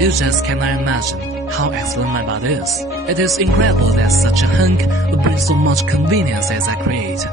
You just cannot imagine how excellent my body is. It is incredible that such a hunk would bring so much convenience as I create.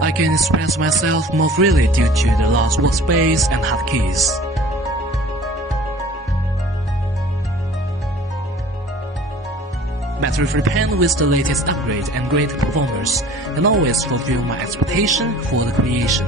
I can express myself more freely due to the large workspace and hotkeys. Battery-free pen with the latest upgrade and great performance and always fulfill my expectation for the creation.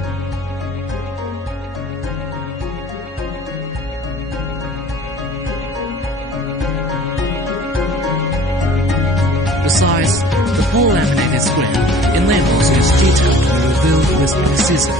Besides, the full laminated screen enables its detail to be revealed with precision,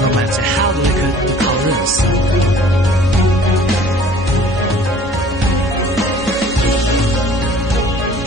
no matter how delicate the color is.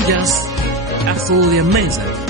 Yes, absolutely amazing.